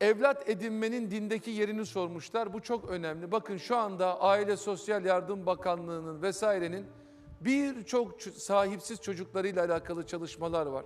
evlat edinmenin dindeki yerini sormuşlar. Bu çok önemli. Bakın şu anda Aile Sosyal Yardım Bakanlığı'nın vesairenin birçok sahipsiz çocuklarıyla alakalı çalışmalar var.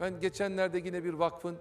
Ben geçenlerde yine bir vakfın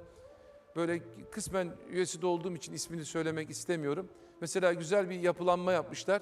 böyle kısmen üyesi de olduğum için ismini söylemek istemiyorum. Mesela güzel bir yapılanma yapmışlar.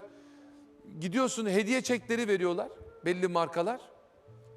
Gidiyorsun hediye çekleri veriyorlar belli markalar.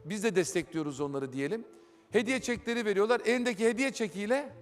Biz de destekliyoruz onları diyelim. Hediye çekleri veriyorlar. Elindeki hediye çekiyle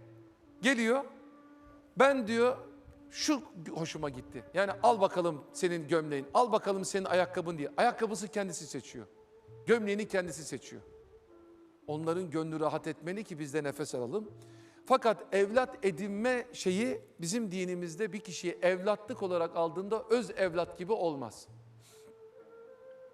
geliyor. Ben diyor şu hoşuma gitti. Yani al bakalım senin gömleğin, al bakalım senin ayakkabın diye. Ayakkabısı kendisi seçiyor. Gömleğini kendisi seçiyor. Onların gönlü rahat etmeli ki biz de nefes alalım. Fakat evlat edinme şeyi bizim dinimizde bir kişiyi evlatlık olarak aldığında öz evlat gibi olmaz.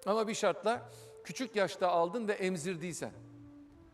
Ama bir şartla küçük yaşta aldın ve emzirdiysen.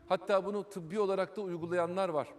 Hatta bunu tıbbi olarak da uygulayanlar var.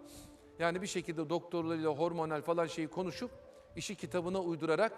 Yani bir şekilde doktorlarıyla hormonal falan şeyi konuşup işi kitabına uydurarak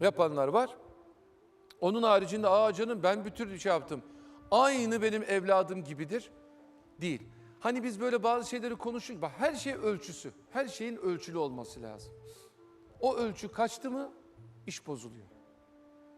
yapanlar var. Onun haricinde aa canım ben bir tür şey yaptım. Aynı benim evladım gibidir. Değil. Hani biz böyle bazı şeyleri konuşuyoruz. Bak her şey ölçüsü. Her şeyin ölçülü olması lazım. O ölçü kaçtı mı iş bozuluyor.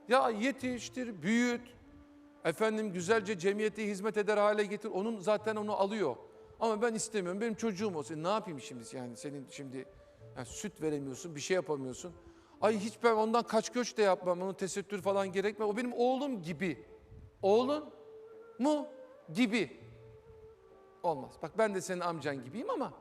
Ya yetiştir, büyüt. Efendim güzelce cemiyete hizmet eder hale getir. Onun zaten onu alıyor. Ama ben istemiyorum. Benim çocuğum olsun. Ne yapayım şimdi yani senin şimdi yani süt veremiyorsun, bir şey yapamıyorsun. Ay hiç ben ondan kaç göç de yapmam. Onun tesettür falan gerekmez. O benim oğlum gibi. Oğlun mu gibi. Olmaz. Bak ben de senin amcan gibiyim ama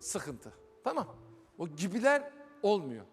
sıkıntı. Tamam. O gibiler olmuyor.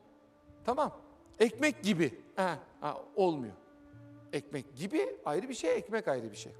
Tamam. Ekmek gibi. Ha, ha, olmuyor. Ekmek gibi ayrı bir şey, ekmek ayrı bir şey.